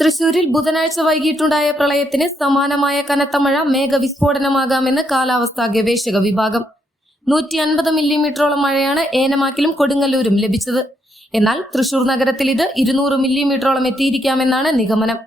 തൃശൂരിൽ ബുധനാഴ്ച വൈകിട്ടുണ്ടായ പ്രളയത്തിന് സമാനമായ കനത്ത മഴ മേഘവിസ്ഫോടനമാകാമെന്ന് കാലാവസ്ഥാ ഗവേഷക വിഭാഗം. നൂറ്റി അൻപത് മില്ലിമീറ്ററോളം മഴയാണ് ഏനമാക്കിലും കൊടുങ്ങല്ലൂരും ലഭിച്ചത്. എന്നാൽ തൃശൂർ നഗരത്തിൽ ഇത് ഇരുന്നൂറ് മില്ലിമീറ്ററോളം എത്തിയിരിക്കാമെന്നാണ് നിഗമനം.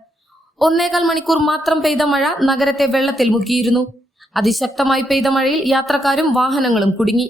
ഒന്നേകാൽ മണിക്കൂർ മാത്രം പെയ്ത മഴ നഗരത്തെ വെള്ളത്തിൽ മുക്കിയിരുന്നു. അതിശക്തമായി പെയ്ത മഴയിൽ യാത്രക്കാരും വാഹനങ്ങളും കുടുങ്ങി.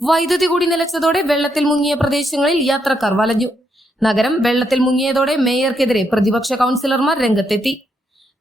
വൈദ്യുതി കൂടി നിലച്ചതോടെ വെള്ളത്തിൽ മുങ്ങിയ പ്രദേശങ്ങളിൽ യാത്രക്കാർ വലഞ്ഞു. നഗരം വെള്ളത്തിൽ മുങ്ങിയതോടെ മേയർക്കെതിരെ പ്രതിപക്ഷ കൌൺസിലർമാർ രംഗത്തെത്തി.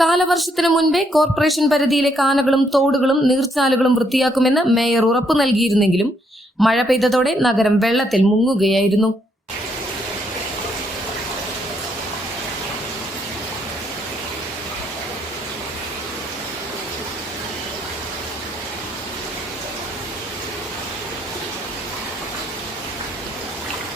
കാലവർഷത്തിന് മുൻപേ കോർപ്പറേഷൻ പരിധിയിലെ കാനകളും തോടുകളും നീർച്ചാലുകളും വൃത്തിയാക്കുമെന്ന് മേയർ ഉറപ്പു നൽകിയിരുന്നെങ്കിലും മഴ പെയ്തതോടെ നഗരം വെള്ളത്തിൽ മുങ്ങുകയായിരുന്നു.